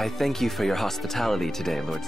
I thank you for your hospitality today, Lord.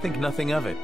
Think nothing of it.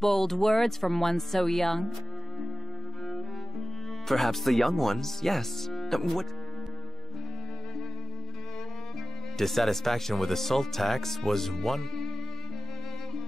Bold words from one so young. Perhaps the young ones, yes. What? Dissatisfaction with the salt tax was one.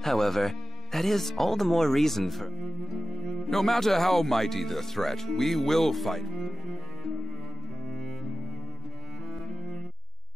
However, that is all the more reason for... No matter how mighty the threat, we will fight.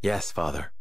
Yes, father.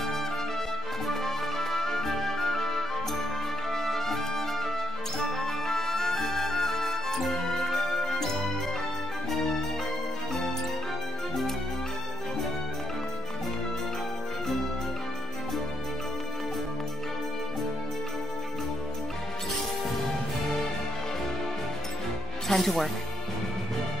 Time to work.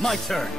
My turn.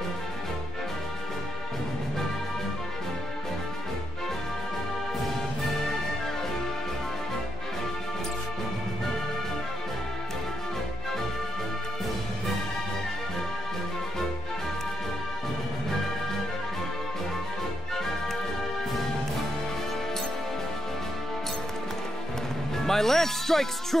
Strikes true.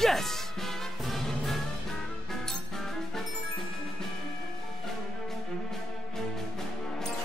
Yes!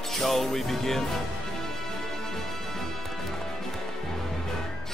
Shall we begin?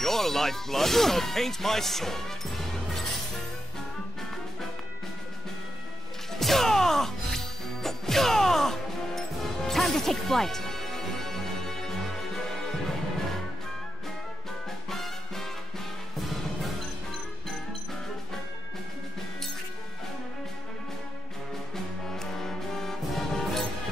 Your lifeblood shall paint my sword. Gah! Gah! Time to take flight.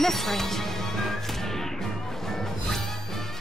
This range,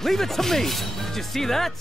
Leave it to me! Did you see that?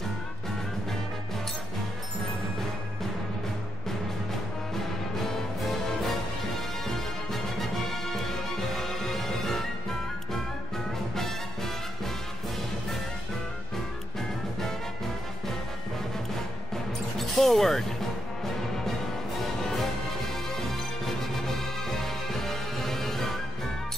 Forward!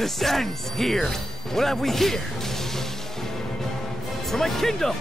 This ends here! What have we here? For my kingdom!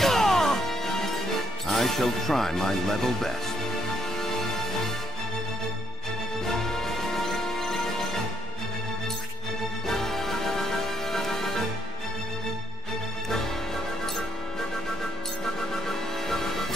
Gah! I shall try my level best.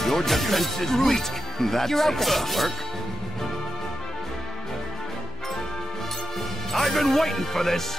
Your defense is weak. That's You're open. work. I've been waiting for this!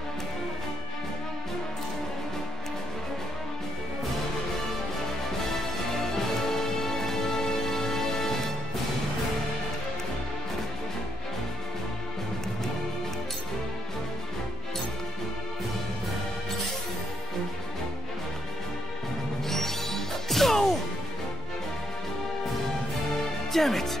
Damn it!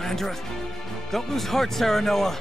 Landra, don't lose heart, Serenoa.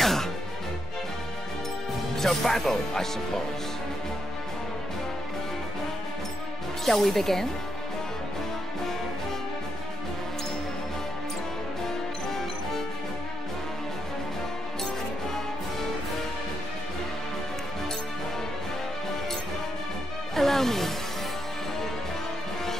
Ah! Battle, I suppose. shall we begin? Allow me.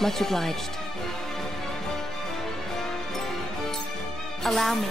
Much obliged. Allow me.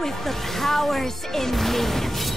With the powers in me.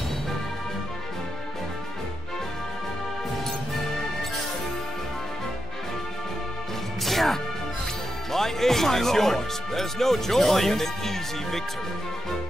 My My is lord. yours. There's no joy in an easy victory.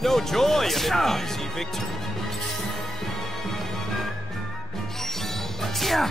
There's no joy in an easy victory. Yeah!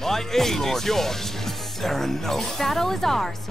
My aid Lord. is yours. Serenoa. Battle is ours.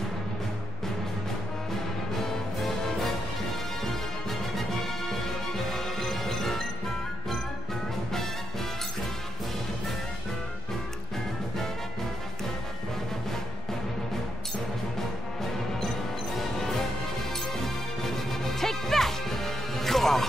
Gah!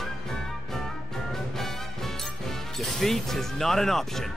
Defeat is not an option.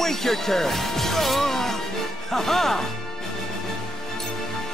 Wait your turn. Ah! Ha Ha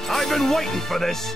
I've been waiting for this!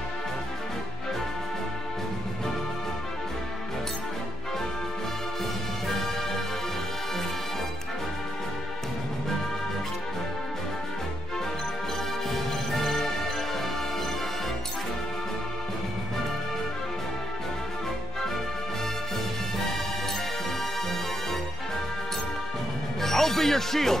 I'll be your shield!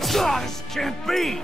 This can't be!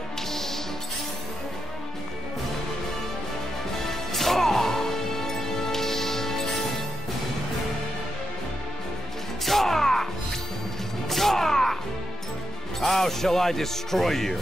How shall I destroy you?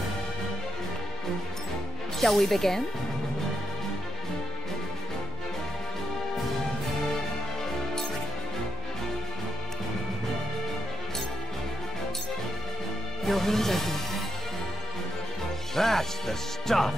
Shall we begin? Your wounds are healed. That's the stuff!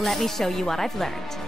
Let me show you what I've learned.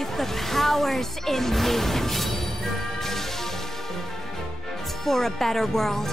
With the powers in me. For a better world.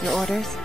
Your orders?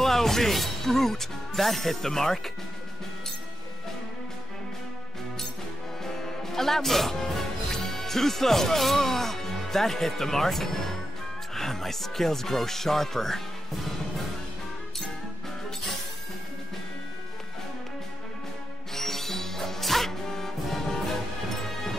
Hello, me. Brute! That hit the mark. Allow me. Too slow. That hit the mark. Ah, My skills grow sharper.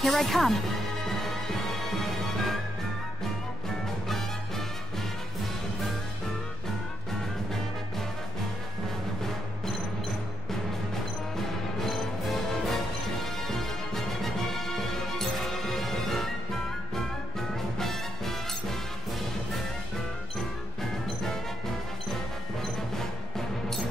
Here I come.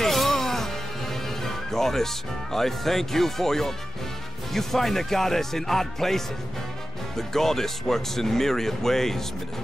Me. Goddess, I thank you for your... You find the goddess in odd places. The goddess works in myriad ways, Minute.